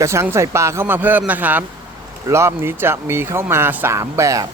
กระชังใส่ปลาเข้ามาเพิ่มนะครับ รอบนี้จะมีเข้ามา 3 แบบ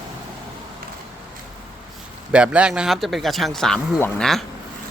แบบแรกนะครับจะเป็นกระชัง 3 ห่วงนะ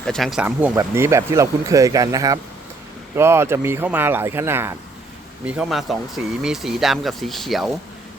กระชัง 3 ห่วงแบบนี้แบบที่เราคุ้นเคยกันนะครับ ก็จะมีเข้ามาหลายขนาด มีเข้ามา 2 สี มีสีดำกับสีเขียว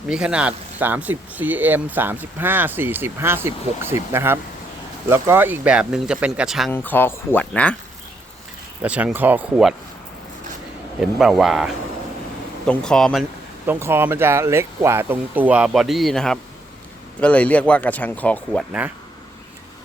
มีขนาด 30 cm 35 40 50 60 นะครับ แล้วก็อีกแบบหนึ่งจะเป็นกระชังคอขวดนะ กระชังคอขวด เห็นเปล่าวะ ตรงคอมันตรงคอมันจะเล็กกว่าตรงตัวบอดี้นะครับ ก็เลยเรียกว่ากระชังคอขวดนะ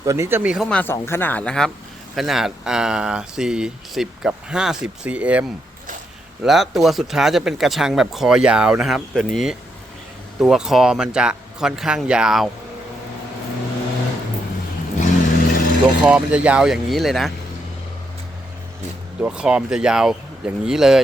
ตัวนี้จะมีเข้ามา 2 ขนาดนะครับ ขนาดอ่า40 กับ 50 cm และตัวสุดท้ายจะเป็นกระชังแบบคอยาวนะครับ ตัวนี้ตัวคอมันจะค่อนข้างยาว ตัวคอมันจะยาวอย่างนี้เลยนะ ตัวคอมันจะยาวอย่างนี้เลย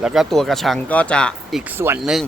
แล้วก็ตัวกระชังก็จะอีกส่วนหนึ่ง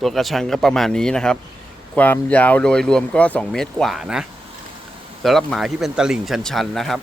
ตัวกระชังก็ประมาณนี้นะครับ ความยาวโดยรวมก็ 2 เมตรกว่านะสำหรับหมายที่เป็นตลิ่งชันๆนะครับ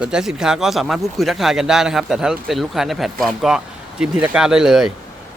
สนใจสินค้าก็สามารถพูดคุยทักทายกันได้นะครับ แต่ถ้าเป็นลูกค้าในแพลตฟอร์มก็จิ้มที่ตะกร้าได้เลย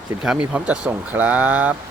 สินค้ามีพร้อมจัดส่งครับ